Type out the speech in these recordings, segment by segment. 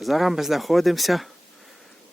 Зараз ми знаходимося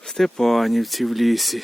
в Степанівці в лісі.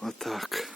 Отак.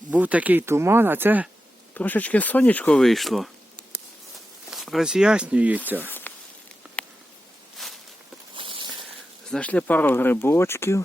Був такий туман, а це трошечки сонечко вийшло. Роз'яснюється. Знайшли пару грибочків.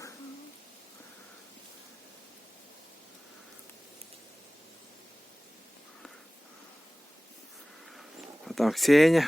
А там Ксеня.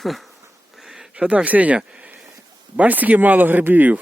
Що там, Ксеня? Бачиш, скільки мало грибів.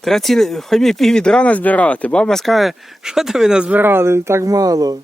Треба цілі, хоч би пів відра назбирати. Баба скаже, що то ви назбирали так мало.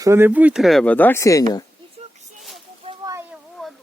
Що-небудь треба, так, Ксеня? І що Ксенія попиває воду?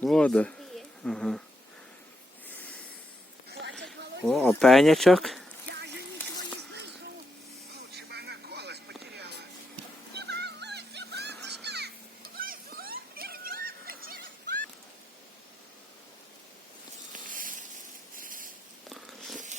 Вода. Ага. О, опенячок.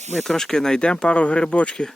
Ми трошки знайдемо пару грибочків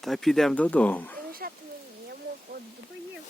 та підемо додому. Лишати мені, я мов воду. Поїв.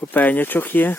Опенячок є.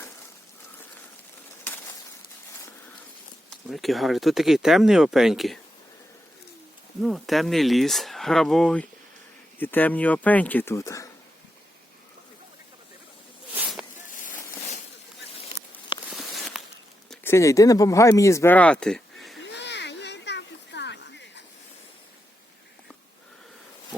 Які гарні. Тут такий темний опеньки. Ну, темний ліс грабовий і темні опеньки тут. Ксеня, йди не допомагай мені збирати. Не, я і так устала.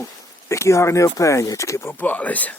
О, які гарні опенячки попалися.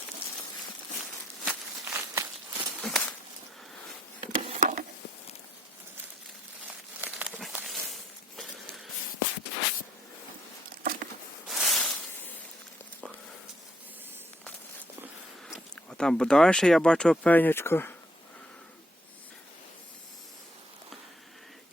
А там далі я бачу опенячко.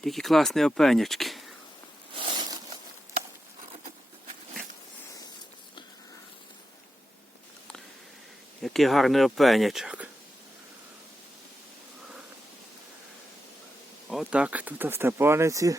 Які класні опенячки. Який гарний опенячок. Отак тут в Степаниці,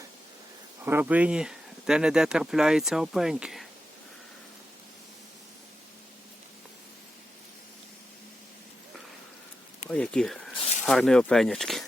в Рабині, де-не-де трапляються опеньки. Ой, які гарні опенячки.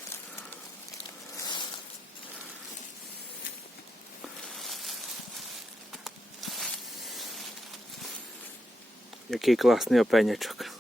Який класний опенячок.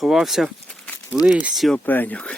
Сховався в листі опеньок.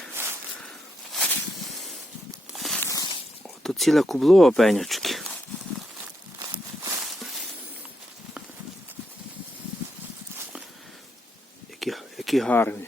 Тут ціле кубло опенячки. Які, які гарні.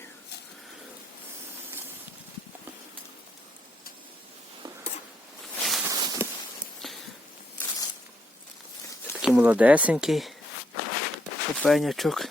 Такий молодесенький опенячок.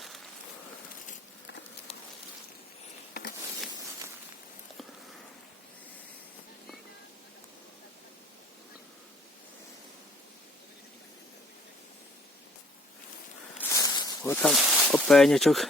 Там опенячок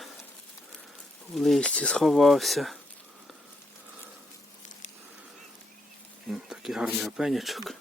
в листі сховався. М, Такий гарний опенячок.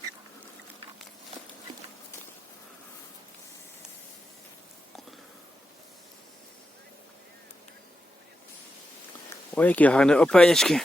Ой, які гарні опенячки.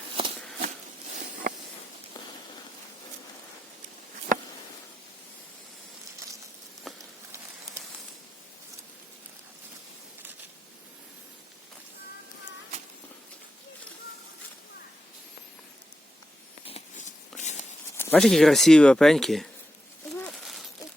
Бачиш, які красиві опеньки?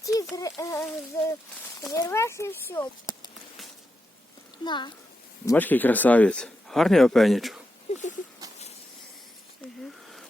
Ті зр- е, зірвеш і все. На. Бачиш, який красавець. Гарний опенячок.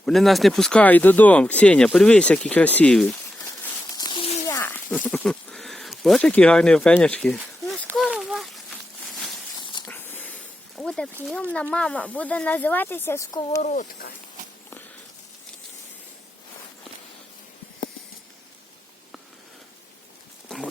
Вони нас не пускають додому. Ксенія, подивись, які красиві. Я. Бачиш, які гарні опенячки. Ну скоро вас буде прийомна мама. Буде називатися сковородка.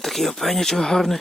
Такий опенячок гарний.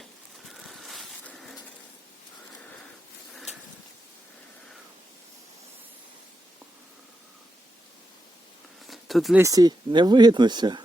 Тут листій не виднося.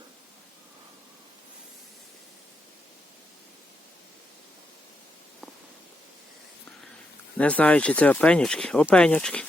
Не знаю, чи це опенячки? Опенячки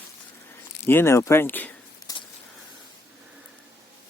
Ні, не опеньки.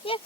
Я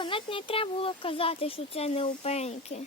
хорошо. Навіть не треба було казати, що це не упеньки.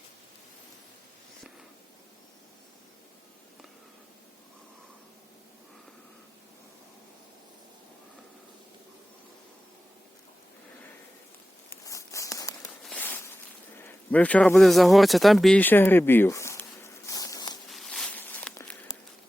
Ми вчора були в Загорці, там більше грибів.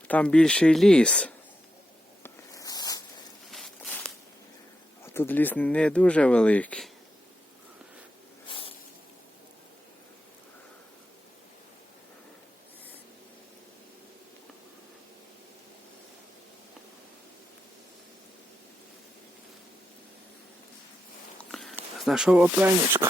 Там більший ліс. А тут ліс не дуже великий. Знайшов опенечко.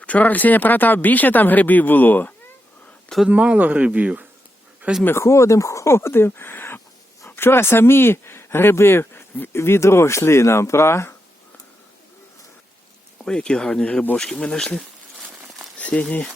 Вчора Ксенія пратав, більше там грибів було. Тут мало грибів. Щось ми ходимо, ходимо. Вчора самі гриби відро йшли нам, пра? Ой, які гарні грибочки ми знайшли. Сині.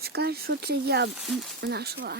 Скажи, що це я знайшла.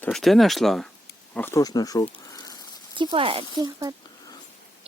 То ж ти знайшла? А хто ж знайшов? Типа, типа,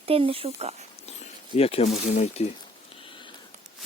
ти не шукав. Як я можу знайти?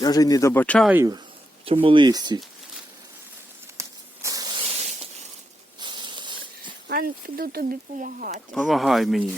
Я вже й не добачаю в цьому листі. Ладно, піду тобі допомагати. Помагай мені. Ні,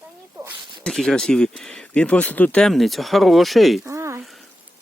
це не то. Такий красивий. Він просто тут темний, це хороший. А,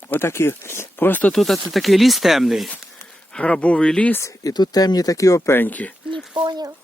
Отакий. Просто тут а, такий ліс темний. Грабовий ліс, і тут темні такі опеньки. не поняв.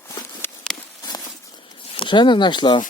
Ще не знайшла?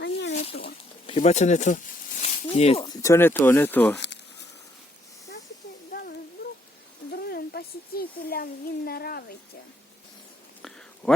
А ні, не то. Хіба це не то? Не Ні, то. це не то, не то.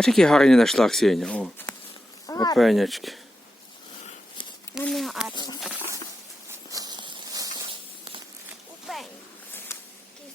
Бачиш, які гарні знайшла Ксеня? О, опенячки. а не гарно. Упень.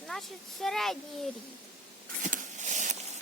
Значить, середній рік.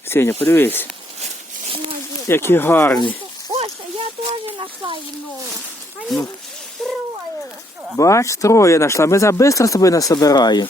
Ксеня, подивись, які гарні. Ось, я теж знайшла одного. А Ну. троє знайшла. Бач, троє знайшла. Ми за бистро з тобою насобираємо.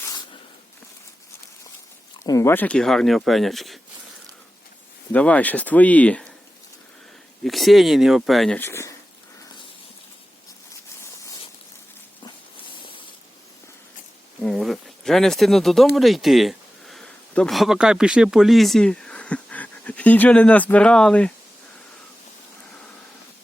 Бач, які гарні опенячки. Давай, ще твої. І Ксеніні опенячки. О, вже- не встигну додому дійти. То бабака пішли по лісі. Нічого не назбирали.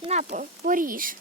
На, поріж.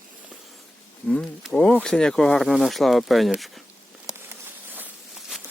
О, Ксеня, якого гарно знайшла опенячка.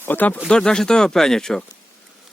О, там далі той опенячок.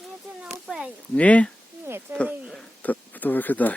Ні, це не упень. Ні? Ні, це не він. То, викидай.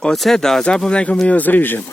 Оце так, Оце зараз повненько ми його зріжемо.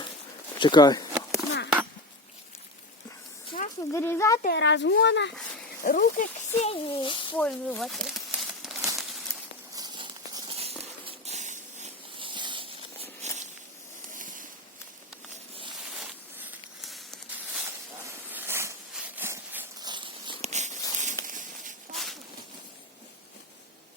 Чекай. Зараз вирізати розгона руки Ксенії использувати.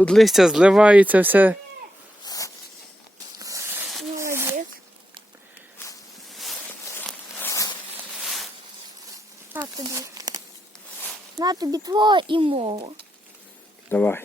Тут листя зливається все. Молодець. На тобі. На тобі твого і мого. Давай.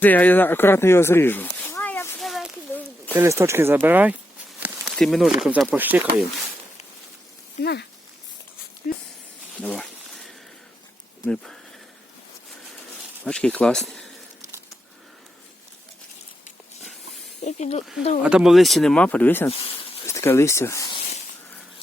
Я, я акуратно його зріжу. а я. Ти листочки забирай. Тим ножиком це пощикаємо. На. Давай. Ми... б- Бач, який класний. Я піду другу. А там листя нема, подивися. Ось таке листя.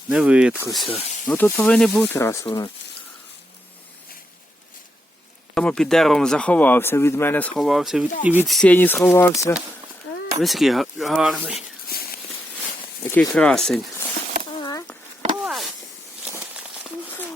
Не видкося. Ну тут повинні бути раз воно. Там під деревом заховався, від мене сховався, від, і від сіні сховався. Ось який гарний. Який красень.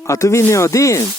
А то він не один.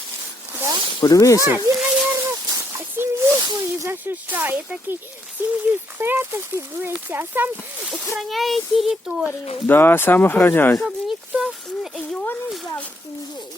Да? Подивися. А, він, мабуть, сім'ю свою захищає, такий сім'ю спрятався в лисі, а сам охороняє територію. Да, сам охороняє. Щоб ніхто н- його не взяв сім'єю.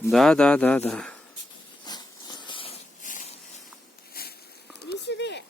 Да, да, да, да. Іди сюди.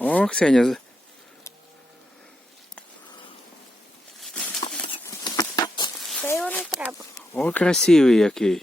О, Ксеня. з- Та його не треба. О, красивий який.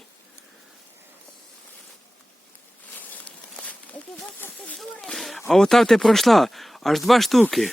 А от там ти пройшла. Аж два штуки.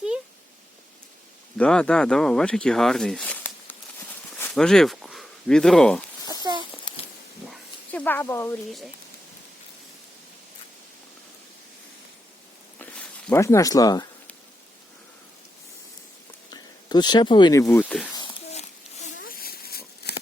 Ці? Да, да, давай, бачиш, який гарний. Ложи в відро. Оце ще баба уріже. Бач, знайшла. Тут ще повинні бути.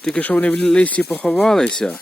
Тільки що вони в листі поховалися.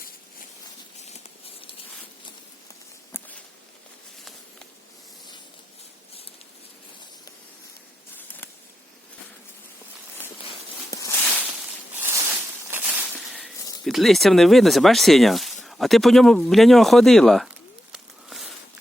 Під листям не виднося, бачиш, Сеня? А ти по ньому біля нього ходила.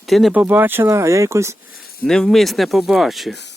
Ти не побачила, а я якось невмисне побачив.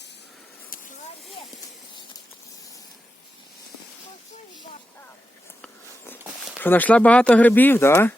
Що знайшла багато грибів, так? Да?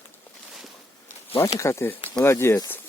Бачиш, яка ти молодець.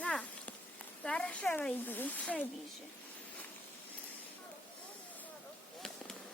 На, зараз ще найду, ще більше.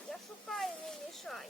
Я шукаю, не мішай.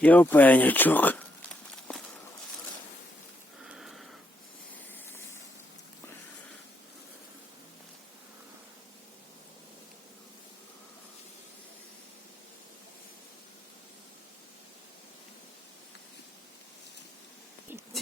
Є опенячок.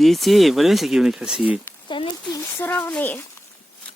Ці, ці, подивись, які вони красиві. Це не ті, сравни.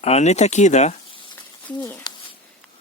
А вони такі, так? Да? Ні.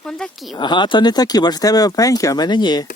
Вон такі. Ага, то не такі, бо ж у тебе опеньки, а в мене ні.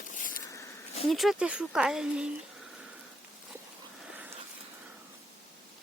Нічого ти шукає ними.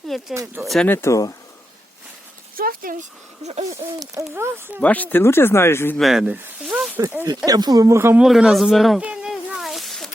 Ні, це не то. Це не то. Жовтим, жовтим. Ти лучше знаєш від мене. Жовтим, Я був мухомору назбирав. Ти не знаєш. що.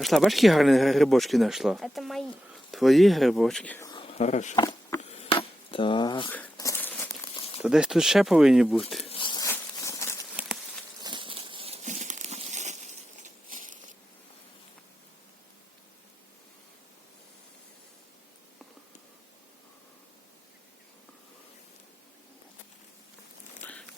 Нашла, бачиш, які гарні грибочки знайшла? Це мої. Твої грибочки. Хорошо. Так. То десь тут ще повинні бути.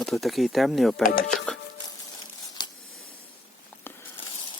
Ото такий темний опенячок.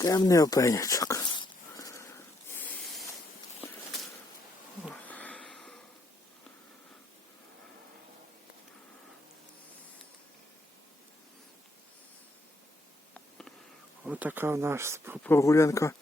Темний опенячок. Ось така у нас прогулянка.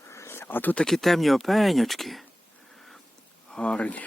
А тут такі темні опенячки. Гарні.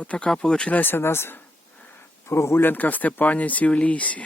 Ось така вийшла у нас прогулянка в Степаніці в лісі.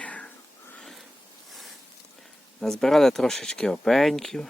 Назбирали трошечки опеньків.